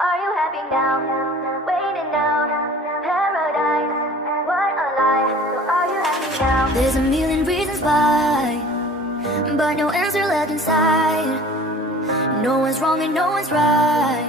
Are you happy now? Waiting out, paradise. What a lie. So are you happy now? There's a million reasons why, but no answer left inside. No one's wrong and no one's right.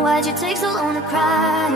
Why'd you take so long to cry?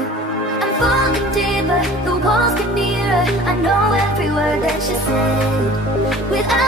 I'm falling deeper, the walls get nearer. I know every word that you said. Without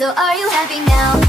So are you happy now?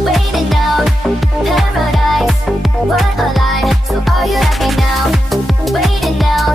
Waiting out, paradise. What a lie. So are you happy now? Waiting out,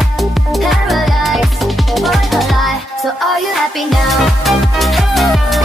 paradise. What a lie. So are you happy now?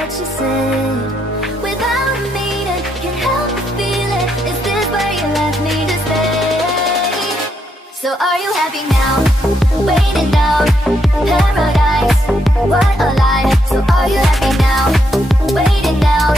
that you said without a meaning. Can't help but feel it. Is this where you left me to stay? So are you happy now? Waiting down paradise. What a lie. So are you happy now? Waiting down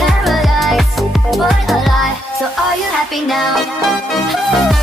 paradise. What a lie. So are you happy now?